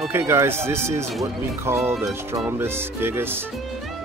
Okay guys, this is what we call the Strombus gigas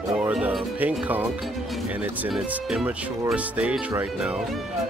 or the pink conch and it's in its immature stage right now.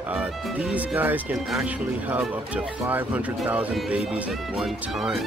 Uh, these guys can actually have up to 500,000 babies at one time.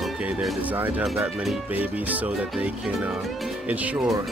Okay, they're designed to have that many babies so that they can uh, ensure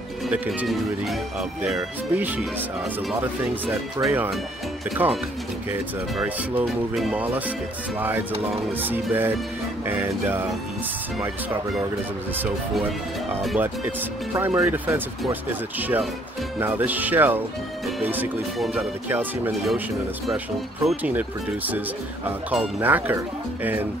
the continuity of their species. Uh, there's a lot of things that prey on the conch. Okay, it's a very slow moving mollusk. It slides along the seabed and uh, eats microscopic organisms and so forth. Uh, but its primary defense, of course, is its shell. Now, this shell basically forms out of the calcium in the ocean and a special protein it produces uh, called nacre, and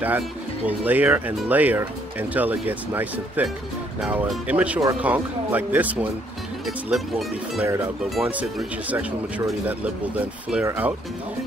that will layer and layer until it gets nice and thick. Now, an immature conch like this one, its lip won't be flared out, but once it reaches sexual maturity, that lip will then flare out.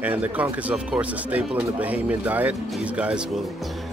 And the conch is, of course, a staple in the Bahamian diet. These guys will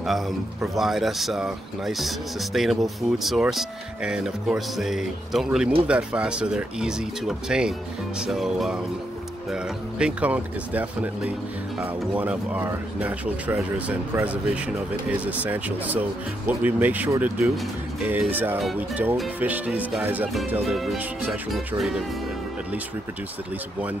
um, provide us a nice, sustainable food source, and of course, they don't really move that fast, so they're easy to obtain. So. Um, the pink conch is definitely uh, one of our natural treasures and preservation of it is essential. So what we make sure to do is uh, we don't fish these guys up until they reach sexual maturity. They've at least reproduced at least one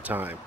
time.